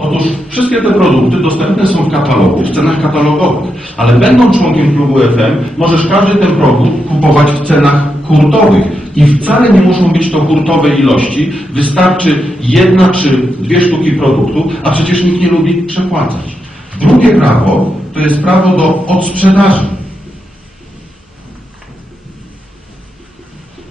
Otóż wszystkie te produkty dostępne są w katalogu, w cenach katalogowych, ale będąc członkiem klubu FM, możesz każdy ten produkt kupować w cenach hurtowych i wcale nie muszą być to hurtowe ilości, wystarczy jedna czy dwie sztuki produktu, a przecież nikt nie lubi przepłacać. Drugie prawo to jest prawo do odsprzedaży.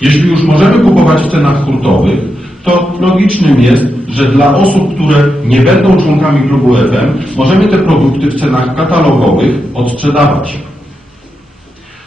Jeśli już możemy kupować w cenach hurtowych, to logicznym jest, że dla osób, które nie będą członkami klubu FM, możemy te produkty w cenach katalogowych odsprzedawać.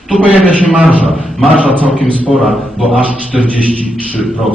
Tu pojawia się marża. Marża całkiem spora, bo aż 43%.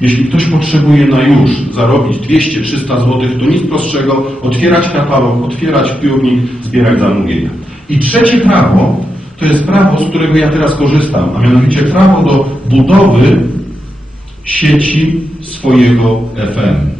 Jeśli ktoś potrzebuje na już zarobić 200-300 zł, to nic prostszego, otwierać katalog, otwierać piórnik, zbierać zamówienia. I trzecie prawo, to jest prawo, z którego ja teraz korzystam, a mianowicie prawo do budowy sieci swojego FM.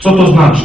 Co to znaczy?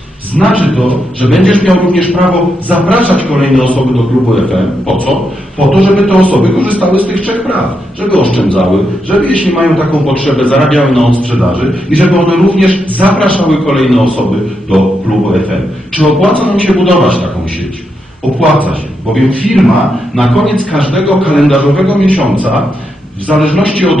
Znaczy to, że będziesz miał również prawo zapraszać kolejne osoby do klubu FM. Po co? Po to, żeby te osoby korzystały z tych trzech praw. Żeby oszczędzały, żeby jeśli mają taką potrzebę, zarabiały na odsprzedaży i żeby one również zapraszały kolejne osoby do klubu FM. Czy opłaca nam się budować taką sieć? Opłaca się, bowiem firma na koniec każdego kalendarzowego miesiąca w zależności od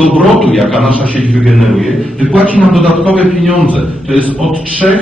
obrotu, jaka nasza sieć wygeneruje, wypłaci nam dodatkowe pieniądze. To jest od 3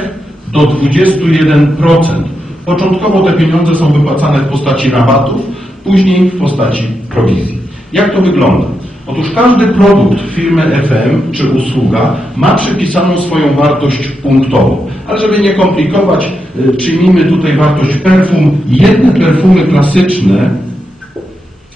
do 21%. Początkowo te pieniądze są wypłacane w postaci rabatów, później w postaci prowizji. Jak to wygląda? Otóż każdy produkt firmy FM czy usługa ma przypisaną swoją wartość punktową. Ale żeby nie komplikować, y, przyjmijmy tutaj wartość perfum. Jedne perfumy klasyczne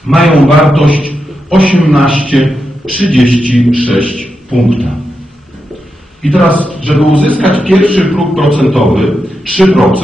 mają wartość 18,36 punkta. I teraz, żeby uzyskać pierwszy próg procentowy, 3%,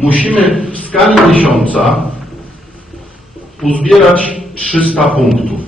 musimy w skali miesiąca uzbierać 300 punktów.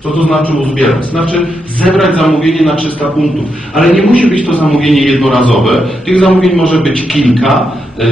Co to znaczy uzbierać? Znaczy zebrać zamówienie na 300 punktów. Ale nie musi być to zamówienie jednorazowe. Tych zamówień może być kilka. Y,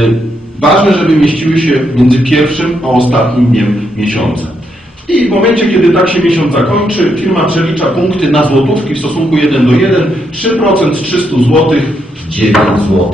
ważne, żeby mieściły się między pierwszym a ostatnim dniem miesiąca. I w momencie, kiedy tak się miesiąc zakończy, firma przelicza punkty na złotówki w stosunku 1 do 1, 3% z 300 zł, 9 zł.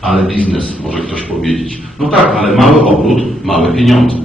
Ale biznes, może ktoś powiedzieć. No tak, ale mały obrót, małe pieniądze.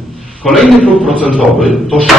Kolejny próg procentowy to 6%.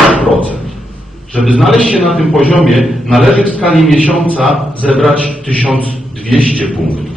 Żeby znaleźć się na tym poziomie, należy w skali miesiąca zebrać 1200 punktów.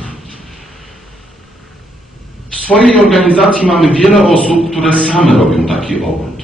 W swojej organizacji mamy wiele osób, które same robią taki obrót.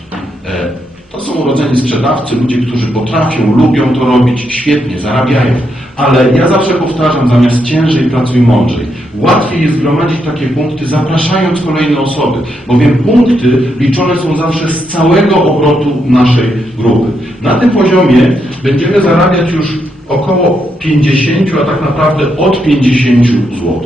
Sprzedawcy, ludzie, którzy potrafią, lubią to robić, świetnie, zarabiają. Ale ja zawsze powtarzam, zamiast ciężej pracuj mądrzej. Łatwiej jest zgromadzić takie punkty, zapraszając kolejne osoby, bowiem punkty liczone są zawsze z całego obrotu naszej grupy. Na tym poziomie będziemy zarabiać już około 50, a tak naprawdę od 50 zł.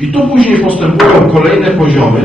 I tu później postępują kolejne poziomy,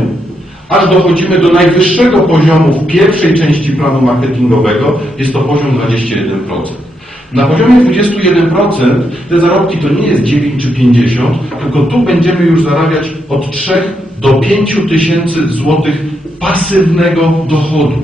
aż dochodzimy do najwyższego poziomu w pierwszej części planu marketingowego, jest to poziom 21%. Na poziomie 21% te zarobki to nie jest 9 czy 50, tylko tu będziemy już zarabiać od 3 do 5 tysięcy złotych pasywnego dochodu.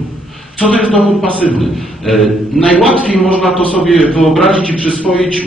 Co to jest dochód pasywny? E, najłatwiej można to sobie wyobrazić i przyswoić e,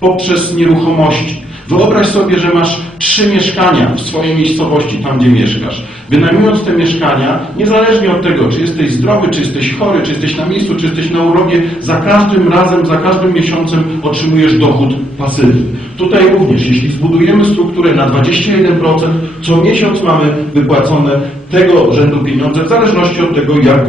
poprzez nieruchomości. Wyobraź sobie, że masz trzy mieszkania w swojej miejscowości, tam gdzie mieszkasz. Wynajmując te mieszkania, niezależnie od tego, czy jesteś zdrowy, czy jesteś chory, czy jesteś na miejscu, czy jesteś na urlopie, za każdym razem, za każdym miesiącem otrzymujesz dochód pasywny. Tutaj również, jeśli zbudujemy strukturę na 21%, co miesiąc mamy wypłacone tego rzędu pieniądze, w zależności od tego, jak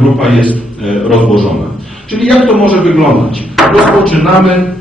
grupa jest e, rozłożona. Czyli jak to może wyglądać? Rozpoczynamy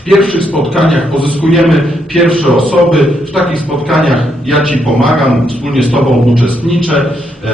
w pierwszych spotkaniach pozyskujemy pierwsze osoby. W takich spotkaniach ja Ci pomagam, wspólnie z Tobą uczestniczę. E,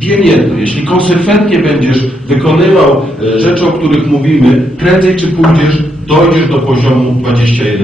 wiem jedno, jeśli konsekwentnie będziesz wykonywał e, rzeczy, o których mówimy, prędzej czy pójdziesz, dojdziesz do poziomu 21%.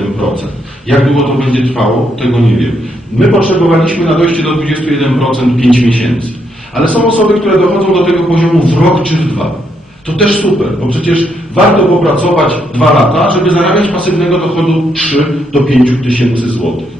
Jak długo to będzie trwało, tego nie wiem. My potrzebowaliśmy na dojście do 21% 5 miesięcy. Ale są osoby, które dochodzą do tego poziomu w rok czy w dwa. To też super, bo przecież warto popracować dwa lata, żeby zarabiać pasywnego dochodu 3 do 5 tysięcy złotych.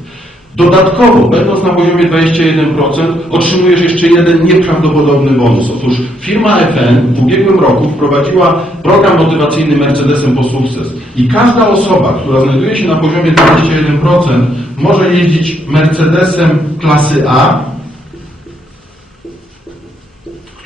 Dodatkowo, będąc na poziomie 21%, otrzymujesz jeszcze jeden nieprawdopodobny bonus. Otóż firma FN w ubiegłym roku wprowadziła program motywacyjny Mercedesem po sukces. I każda osoba, która znajduje się na poziomie 21%, może jeździć Mercedesem klasy A,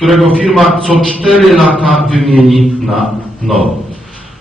którego firma co 4 lata wymieni na nowy.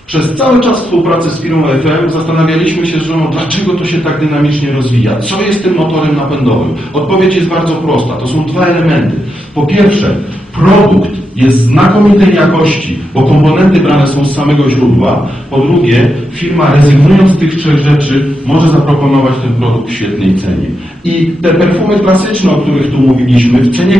Przez cały czas współpracy z firmą FM zastanawialiśmy się z żoną, dlaczego to się tak dynamicznie rozwija. Co jest tym motorem napędowym? Odpowiedź jest bardzo prosta. To są dwa elementy. Po pierwsze, produkt jest znakomitej jakości, bo komponenty brane są z samego źródła. Po drugie, firma rezygnując z tych trzech rzeczy może zaproponować ten produkt w świetnej cenie. I te perfumy klasyczne, o których tu mówiliśmy, w cenie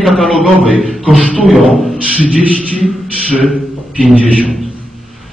katalogowej kosztują 33,50.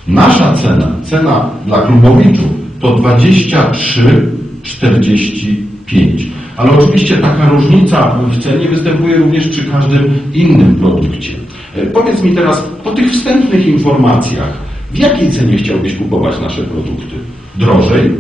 Nasza cena, cena dla klubowiczów to 23,45. Ale oczywiście taka różnica w cenie występuje również przy każdym innym produkcie. E, Powiedz mi teraz, po tych wstępnych informacjach, w jakiej cenie chciałbyś kupować nasze produkty? Drożej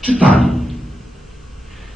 czy taniej?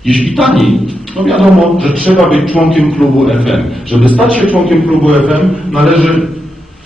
Jeśli taniej, no wiadomo, że trzeba być członkiem klubu FM. Żeby stać się członkiem klubu FM, należy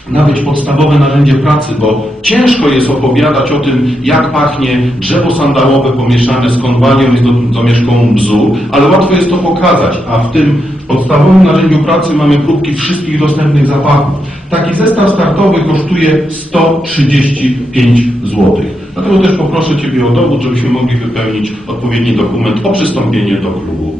nabyć podstawowe narzędzie pracy, bo ciężko jest opowiadać o tym, jak pachnie drzewo sandałowe pomieszane z konwalią i z do- domieszką bzu, ale łatwo jest to pokazać, a w tym podstawowym narzędziu pracy mamy próbki wszystkich dostępnych zapachów. Taki zestaw startowy kosztuje 135 zł. Dlatego też poproszę Ciebie o dowód, żebyśmy mogli wypełnić odpowiedni dokument o przystąpienie do klubu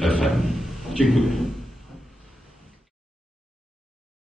FM. Dziękuję.